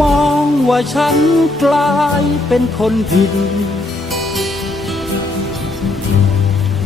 มองว่าฉันกลายเป็นคนผิด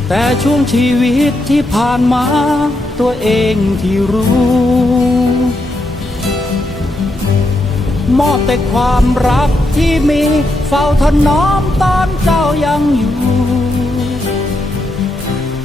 แต่ช่วงชีวิตที่ผ่านมาตัวเองที่รู้ มอบแต่ความรักที่มีเฝ้าถนอมตอนเจ้ายังอยู่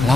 ใคร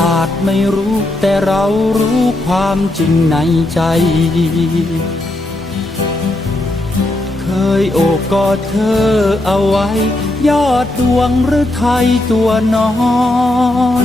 อาจไม่รู้แต่เรารู้ความจริงในใจ ยโอบกอดเธอเอาไว้ ยอดดวงหรือไทยตัวนอน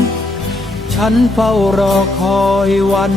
ฉันเฝ้ารอคอยวัน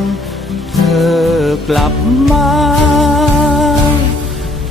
เธอกลับมา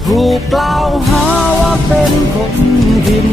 ถูกกล่าวหาว่าเป็นคนผิด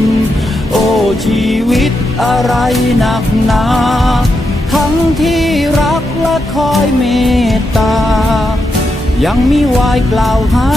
โอ้ชีวิตอะไรหนักหนาทั้งที่รักและคอยเมตตา ยังมีวายกล่าวหา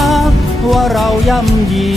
ว่าเราย่ำยี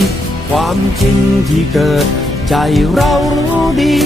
ความจริงที่เกิด ใจเรารู้ดี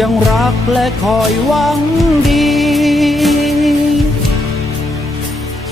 ยังรักและคอยหวังดี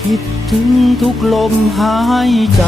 คิดถึงทุกลมหายใจ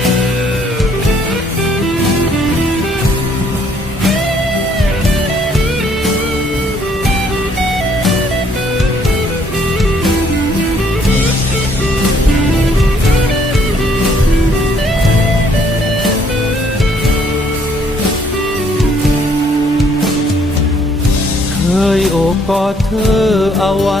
ดเธอเอาไว้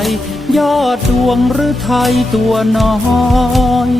ยอดดวงหรือไทยตัวน้อย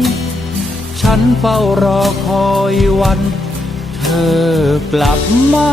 ฉันเฝ้ารอคอยวัน เธอกลับมา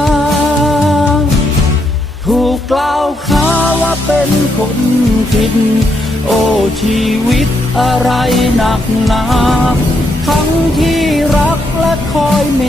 ถูกกล่าวหาว่าเป็นคนผิด โอ้ชีวิตอะไรหนักหนาทั้งที่รักและคอยเม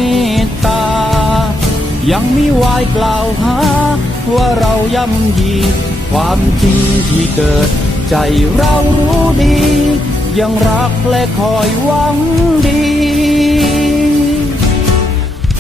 ตตา ยังมีวายกล่าวหา ว่าเราย่ำยี ความจริงที่เกิด ใจเรารู้ดี ยังรักและคอยหวังดี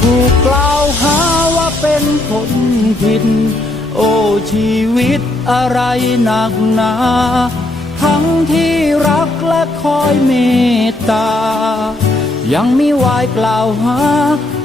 ถูกกล่าวหาว่าเป็นคนผิด โอ้ชีวิตอะไรหนักหนาทั้งที่รักและคอยเมตตา ยังมีวายกล่าวหา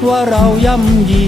ว่าเราย่ำยี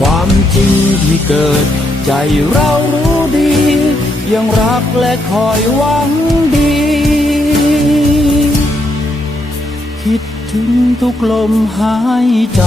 ความจริงที่เกิด ใจเรารู้ ยังรักและคอยหวังดี คิดถึงทุกลมหายใจ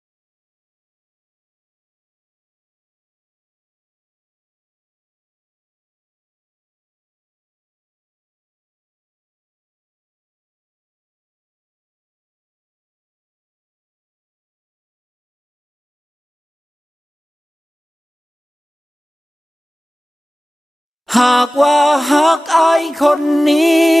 หากว่าหักไอายคนนี้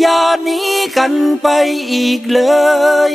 อย่าหนีกันไปอีกเลย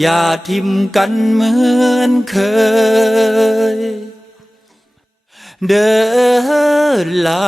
อย่าทิมกันเหมือนเคย เดินลา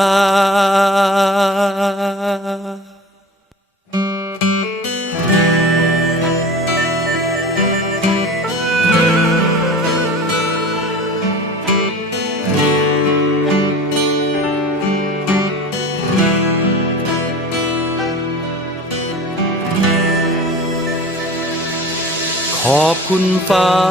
ขอบคุณฟ้า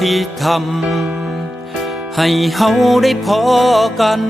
ที่ทำให้เฮาได้พอกัน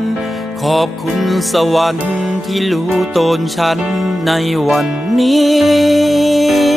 ขอบคุณสวรรค์ที่รู้ตนฉันในวันนี้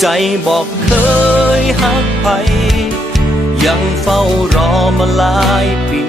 ใจบอกเคยหักไปยังเฝ้ารอมาหลายปี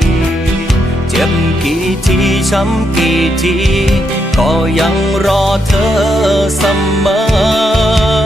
เจ็บกี่ทีช้ำกี่ที ก็ยังรอเธอเสมอ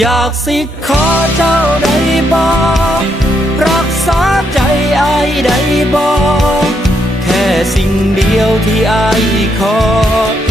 อยากสิขอเจ้าได้บอกรักษาใจไอ้ได้บอกแค่สิ่งเดียวที่ไอ้ขอ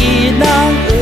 อีนางเอ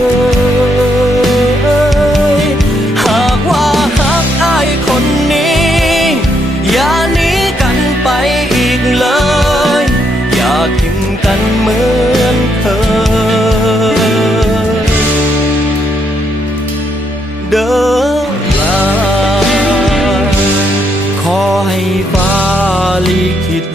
ลิขิต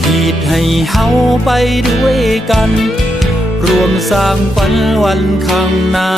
ขีดให้เฮาไปด้วยกัน รวมสร้างฝันวันข้างหน้า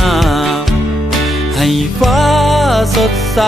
ให้ฟ้าสดใส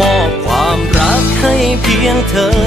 มอบความรักให้เพียงเธอ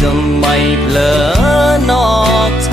จะไม่เผลอนอกใจ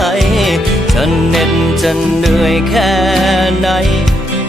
จะเหน็ดจะเหนื่อยแค่ไหน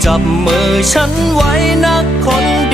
จับมือฉันไว้นักคนดี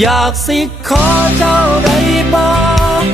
อยากสิขอเจ้าได้บอก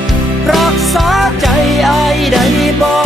รักษาใจไอ้ายได้บอ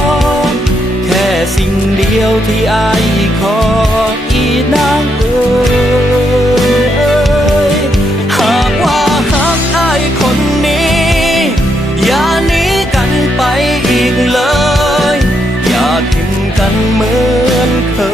กแค่สิ่งเดียวที่ไอ้ายขออีนางเอ๋ยหากว่าหักอายคนนี้ อย่าหนีกันไปอีกเลย อย่าทิ้งกันเหมือนเคย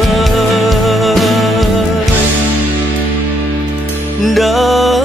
เดิ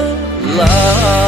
น ล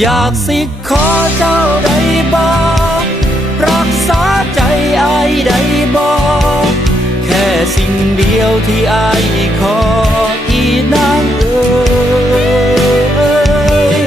อยากสิขอเจ้าได้บอกรักษาใจไอ้ายได้บอกแค่สิ่งเดียวที่ไอ้ายขออีนางเอ๋ย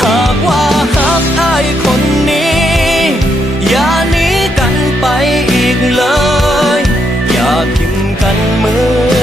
หากว่าหักอายคนนี้ อย่าหนีกันไปอีกเลย อย่าทิ้งกันมือ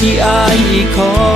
ที่อายขอ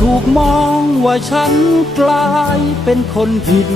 ถูกมองว่าฉันกลายเป็นคนผิด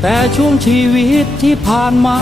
แต่ช่วงชีวิตที่ผ่านมา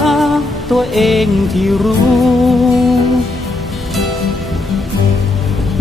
ตัวเองที่รู้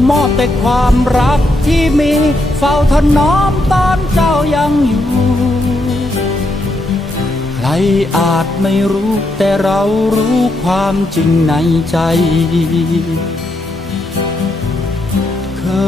มอบแต่ความรักที่มีเฝ้าถนอมตอนเจ้ายังอยู่ ใครอาจไม่รู้แต่เรารู้ความจริงในใจ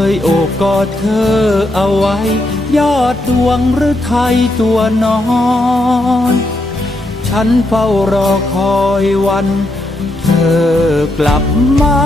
ยโอบกอดเธอเอาไว้ ยอดดวงหรือไทยตัวนอนฉันเฝ้ารอคอยวัน เธอกลับมา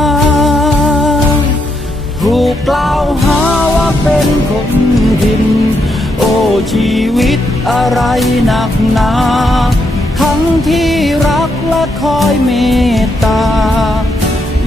ถูกกล่าวหาว่าเป็นคนผิดโอ้ชีวิตอะไรหนักหนาทั้งที่รักและคอยเมตตา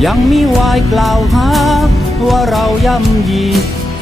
ยังมีวายกล่าวหา ว่าเราย่ำยี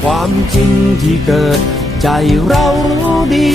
ความจริงที่เกิด ใจเรารู้ดี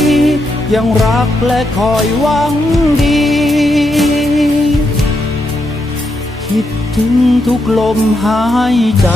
ยังรักและคอยหวังดี คิดถึงทุกลมหายใจ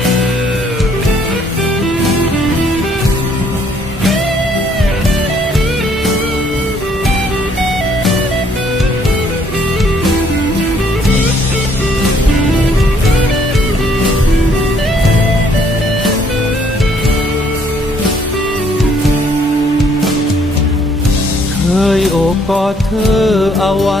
กอดเธอเอาไว้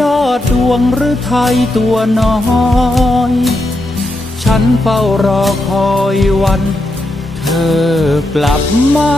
ยอดดวงหรือไทยตัวน้อย ฉันเฝ้ารอคอยวัน เธอกลับมา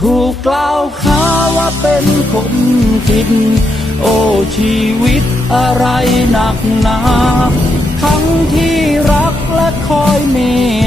ถูกกล่าวหาว่าเป็นคนผิด โอ้ชีวิตอะไรหนักหนา ทั้งที่รักและคอยเม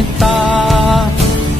ตตา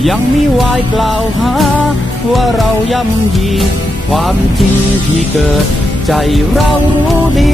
ยังมีวายกล่าวหาว่าเราย่ำยี ความจริงที่เกิด ใจเรารู้ดี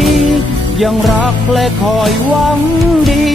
ยังรักและคอยหวังดี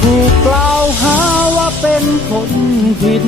ถูกกล่าวหาว่าเป็นคนผิด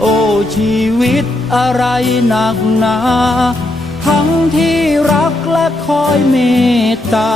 โอ้ชีวิตอะไรหนักหนาทั้งที่รักและคอยเมตตา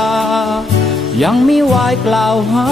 ยังมีวายกล่าวหา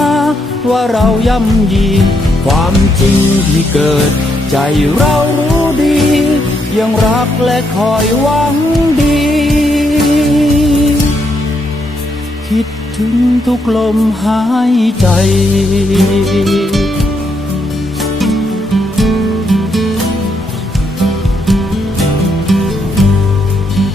ว่าเราย่ำยี ความจริงที่เกิด ใจเรารู้ ยังรักและคอยหวังดี คิดถึงทุกลมหายใจ